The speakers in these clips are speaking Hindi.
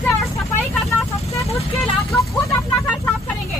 चीज़ है, और सफ़ाई करना सबसे मुश्किल। आप लोग खुद अपना घर साफ़ करेंगे।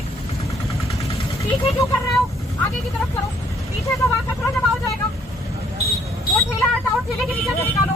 पीछे क्यों कर रहे हो? आगे की तरफ़ करो। पीछे तो वहाँ कचरा जमा हो जाएगा। वो ठेला हटाओ, ठेले के नीचे से निकालो।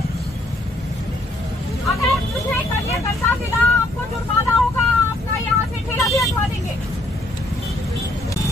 अगर मुझे करिए, गंदा मिला आपको जुर्माना होगा अपना यहाँ से ठेला भी हटवा देंगे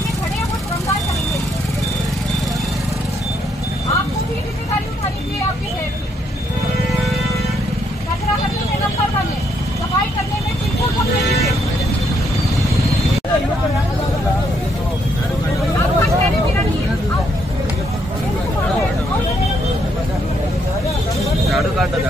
ये खड़े हैं वो श्रमदान करेंगे आपको भी ज़िम्मेदारी उठानी चाहिए आपके शहर की कचरा करने में नंबर वन है सफ़ाई करने में बिल्कुल कम आपका शहर मेरा नहीं है आओ। फेंक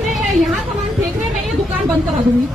रहे यहाँ सामान फेंक ये दुकान बंद करा दूँगी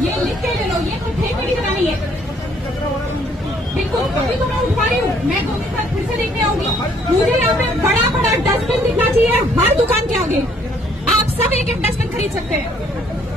ये लिख के ले लो ये कुछ फेंक नहीं करानी है बिल्कुल अभी तो रही हूँ मैं दो फिर से देखने आऊँगी मुझे यहाँ पे बड़ा बड़ा डस्टबिन दिखना चाहिए हर दुकान के आगे आप सब एक एक डस्टबिन खरीद सकते हैं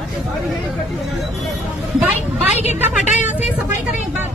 बाइक बाइक एकदम हटा यहाँ से, सफ़ाई करें एक बार।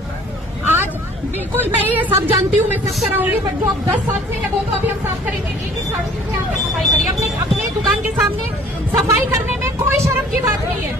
आज बिल्कुल मैं ये सब जानती हूँ, मैं सब कराऊँगी बट जो अब दस साल से है, वो तो अभी हम साफ़ करेंगे। एक एक साड़ू से पे सफ़ाई करिए। अपने अपने दुकान के सामने सफ़ाई करने में कोई शर्म की बात नहीं है।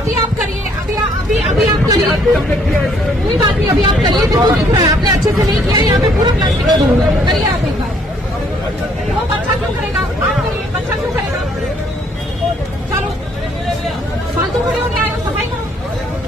अभी आप करिए, अभी अभी अभी आप करिए। कोई बात नहीं, अभी आप करिए तो दिख रहा है आपने अच्छे से नहीं किया, यहाँ पे पूरा प्लास्टिक